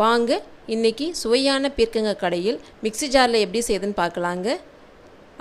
வாங்க. இன்றைக்கி சுவையான பீர்க்கங்க கடையில் மிக்ஸி ஜாரில் எப்படி செய்யுதுன்னு பார்க்கலாங்க.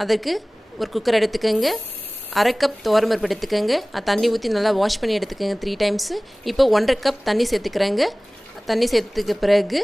அதற்கு ஒரு குக்கர் எடுத்துக்கோங்க. அரை கப் துவரம்பருப்பு எடுத்துக்கோங்க. தண்ணி ஊற்றி நல்லா வாஷ் பண்ணி எடுத்துக்கோங்க த்ரீ டைம்ஸு இப்போ ஒன்றரை கப் தண்ணி சேர்த்துக்கிறேங்க. தண்ணி சேர்த்துக்க பிறகு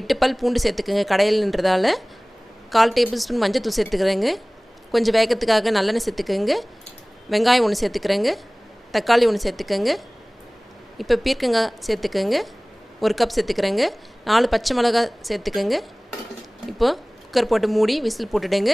எட்டு பல் பூண்டு சேர்த்துக்கோங்க கடையில்ன்றதால கால் டேபிள் ஸ்பூன் மஞ்சத்தூள் சேர்த்துக்கிறேங்க. கொஞ்சம் வேகத்துக்காக நல்லெண்ணெய் சேர்த்துக்கோங்க. வெங்காயம் ஒன்று சேர்த்துக்கிறேங்க. தக்காளி ஒன்று சேர்த்துக்கோங்க. இப்போ பீர்க்கங்காய் சேர்த்துக்கோங்க. ஒரு கப் சேர்த்துக்கிறேங்க. நாலு பச்சை மிளகா சேர்த்துக்கோங்க. இப்போது குக்கர் போட்டு மூடி விசில் போட்டுடுங்க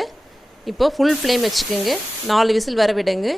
இப்போ ஃபுல் ஃப்ளேம் வச்சுக்கோங்க. நாலு விசில் வர விடுங்க.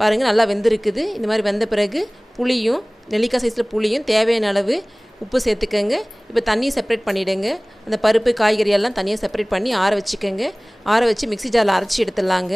பாருங்கள் நல்லா வெந்திருக்குது. இந்த மாதிரி வெந்த பிறகு புளியும் நெல்லிக்காய் சைஸில் புளியும் தேவையான அளவு உப்பு சேர்த்துக்கோங்க. இப்போ தண்ணியை செப்பரேட் பண்ணிவிடுங்க அந்த பருப்பு காய்கறி எல்லாம் தனியாக செப்பரேட் பண்ணி ஆற வச்சுக்கோங்க. ஆற வச்சு மிக்ஸி ஜாரில் அரைச்சி எடுத்துடலாங்க.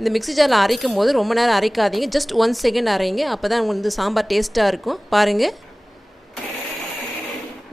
இந்த மிக்சி ஜாரில் அரைக்கும் போது ரொம்ப நேரம் அரைக்காதீங்க. ஜஸ்ட் ஒன் செகண்ட் அரைங்க. அப்போ தான் வந்து சாம்பார் டேஸ்ட்டாக இருக்கும். பாருங்கள்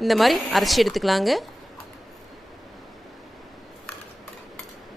இந்த மாதிரி அரைச்சி எடுத்துக்கலாங்க.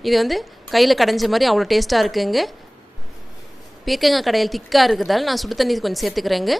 இது வந்து கையில் கடைஞ்ச மாதிரி அவ்வளோ டேஸ்ட்டாக இருக்குங்க. பீர்க்கங்காய் கடையில் திக்காக இருக்கிறதால நான் சுடு தண்ணி கொஞ்சம் சேர்த்துக்கிறேங்க.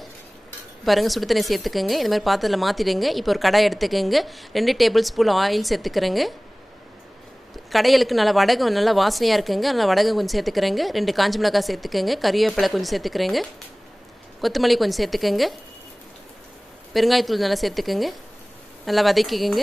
பாருங்கள் சுடு தண்ணி சேர்த்துக்கோங்க. இந்த மாதிரி பாத்திரத்தில் மாற்றிடுங்க இப்போ ஒரு கடாய் எடுத்துக்கோங்க. ரெண்டு டேபிள் ஸ்பூன் ஆயில் சேர்த்துக்கிறேங்க. கடையலுக்கு நல்லா வடகம் நல்லா வாசனையாக இருக்குங்க. நல்லா வடகம் கொஞ்சம் சேர்த்துக்கிறேங்க. ரெண்டு காஞ்சி மிளகாய் சேர்த்துக்கோங்க. கறிவேப்பிலை கொஞ்சம் சேர்த்துக்கிறேங்க. கொத்தமல்லி கொஞ்சம் சேர்த்துக்கோங்க. பெருங்காயத்தூள் நல்லா சேர்த்துக்கோங்க. நல்லா வதக்கிக்கோங்க.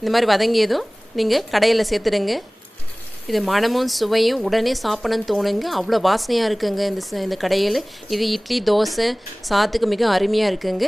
இந்த மாதிரி வதங்கியதும் நீங்கள் கடையில் சேர்த்துடுங்க. இது மனமும் சுவையும் உடனே சாப்பிடணும்னு தோணுங்க. அவ்வளோ வாசனையாக இருக்குங்க இந்த இந்த கடையில். இது இட்லி தோசை சாத்துக்கு மிக அருமையாக இருக்குங்க.